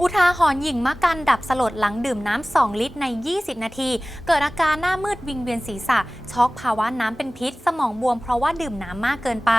อุทาหรณ์หญิงมะกันดับสลดหลังดื่มน้ำ 2 ลิตรใน 20 นาที เกิดอาการหน้ามืดวิงเวียนศีรษะ ช็อกภาวะน้ำเป็นพิษ สมองบวมเพราะว่าดื่มน้ำมากเกินไป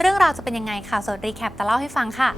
เรื่องราวจะเป็นยังไงข่าวสดรีแคปจะเล่าให้ฟังค่ะ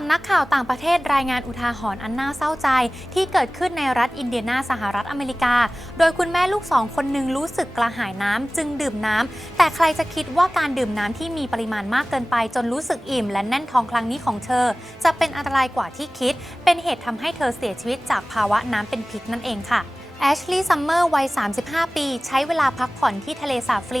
ำนักข่าวต่างประเทศรายงานอุทาหรณ์อันน่าเศร้าใจ ที่เกิดขึ้นในรัฐอินเดียนาสหรัฐอเมริกา โดยคุณแม่ลูกสองคนหนึ่งรู้สึกกระหายน้ำจึงดื่มน้ำ แต่ใครจะคิดว่าการดื่มน้ำที่มีปริมาณมากเกินไป จนรู้สึกอิ่มและแน่นท้องครั้งนี้ของเธอ จะเป็นอันตรายกว่าที่คิด เป็นเหตุทำให้เธอเสียชีวิตจากภาวะน้ำเป็นพิษนั่นเองค่ะ แอชลีย์ซัมเมอร์วัย 35 ปี ใช้เวลาพักผ่อนที่ทะเลสาบฟรี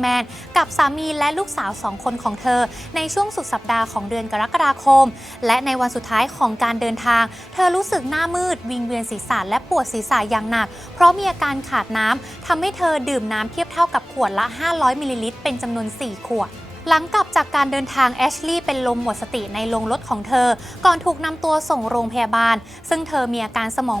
แมน กับสามีและลูกสาว 2 คนของเธอ ในช่วงสุดสัปดาห์ของเดือนกรกฎาคม และในวันสุดท้ายของการเดินทาง เธอรู้สึกหน้ามืด วิงเวียนศีรษะและปวดศีรษะอย่างหนัก เพราะมีอาการขาดน้ำทำให้เธอดื่มน้ำเทียบเท่ากับขวดละ 500มิลลิลิตรเป็นจำนวน 4 ขวด หลังกลับจากการเดินทางแอชลีย์เป็นลมหมดสติในโรงรถของเธอ ก่อนถูกนำตัวส่งโรงพยาบาล ซึ่งเธอมีอาการสมอง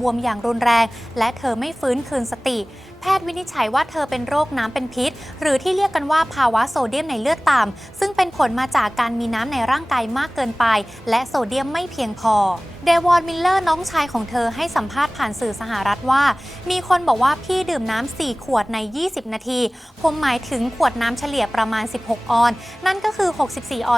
บวมอย่างรุนแรง และเธอไม่ฟื้นคืนสติ แพทย์วินิจฉัยว่าเธอเป็นโรคน้ำเป็นพิษ หรือที่เรียกกันว่าภาวะโซเดียมในเลือดต่ำซึ่งเป็นผลมาจากการมีน้ำในร่างกายมากเกินไป และโซเดียมไม่เพียงพอเดวอนมิลเลอร์น้องชายของเธอให้สัมภาษณ์ผ่านสื่อสหรัฐว่า มีคนบอกว่าพี่ดื่มน้ำ 4 ขวดใน 20 นาที ผมหมายถึงขวดน้ำเฉลี่ยประมาณ 16 ออน นั่นก็คือ 64 ออ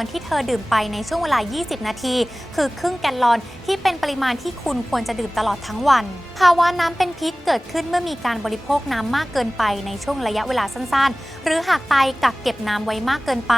นที่เธอดื่มไปในช่วงเวลา 20 นาที คือครึ่งแกลลอนที่เป็นปริมาณที่คุณควรจะดื่มตลอดทั้งวัน ภาวะน้ำเป็นพิษเกิดขึ้นเมื่อมีการบริโภคน้ำมากเกินไปในช่วงระยะเวลาสั้นๆ หรือหากไตกักเก็บน้ำไว้มากเกินไป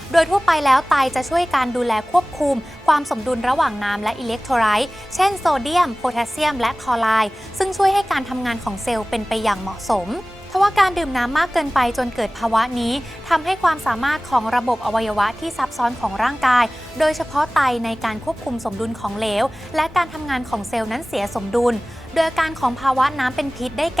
โดยทั่วไปแล้วไตจะช่วยการดูแลควบคุมความสมดุลระหว่างน้ำและอิเล็กโทรไลต์ เช่นโซเดียม โพแทสเซียม และคลอไรด์ ซึ่งช่วยให้การทำงานของเซลล์เป็นไปอย่างเหมาะสมทว่าการดื่มน้ำมากเกินไปจนเกิดภาวะนี้ทำให้ความสามารถของระบบอวัยวะที่ซับซ้อนของร่างกาย โดยเฉพาะไตในการควบคุมสมดุลของเหลว และการทำงานของเซลล์นั้นเสียสมดุล โดยอาการของภาวะน้ำเป็นพิษได้แ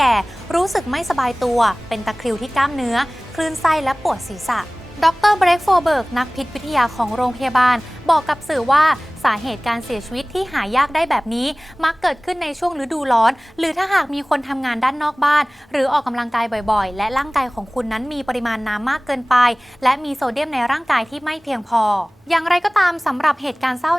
ก่ รู้สึกไม่สบายตัว เป็นตะคริวที่กล้ามเนื้อ คลื่นไส้และปวดศีรษะ ดรเบรกโฟเบิร์กนักพิษวิทยาของโรงพยาบาล บอกกับสื่อว่า สาเหตุการเสียชีวิตที่หายากได้แบบนี้ มักเกิดขึ้นในช่วงฤดูร้อน หรือถ้าหากมีคนทำงานด้านนอกบ้าน หรือออกกำลังกายบ่อยๆ และร่างกายของคุณนั้นมีปริมาณน้ำมากเกินไป และมีโซเดียมในร่างกายที่ไม่เพียงพอ อย่างไรก็ตามสำหรับเหตุการณ์เศร้า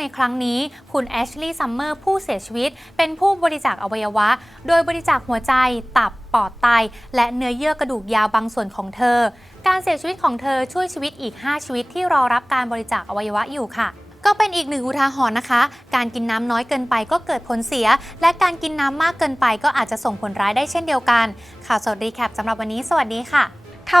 ในครั้งนี้ คุณแอชลีย์ซัมเมอร์ผู้เสียชีวิต เป็นผู้บริจาคอวัยวะ โดยบริจาคหัวใจ ตับปอดไต และเนื้อเยื่อกระดูกยาวบางส่วนของเธอ การเสียชีวิตของเธอช่วยชีวิตอีก 5 ชีวิตที่รอรับการบริจาคอวัยวะอยู่ค่ะ ก็เป็นอีกหนึ่งอุทาหรณ์นะคะ การกินน้ำน้อยเกินไปก็เกิดผลเสีย และการกินน้ำมากเกินไปก็อาจจะส่งผลร้ายได้เช่นเดียวกัน ข่าวสดรีแคปสำหรับวันนี้สวัสดีค่ะ ข่า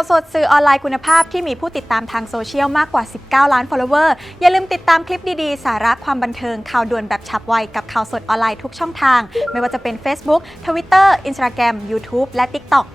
วสดสื่อออนไลน์คุณภาพที่มีผู้ติดตามทางโซเชียลมากกว่า 19 ล้าน follower อย่าลืมติดตามคลิปดีๆ สาระความบันเทิงข่าวด่วนแบบฉับไวกับข่าวสดออนไลน์ทุกช่องทาง ไม่ว่าจะเป็น Facebook Twitter Instagram YouTube และ TikTok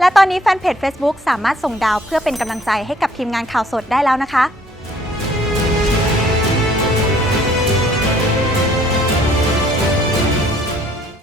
และตอนนี้แฟนเพจ Facebook สามารถส่งดาวเพื่อเป็นกำลังใจให้กับทีมงานข่าวสดได้แล้วนะคะ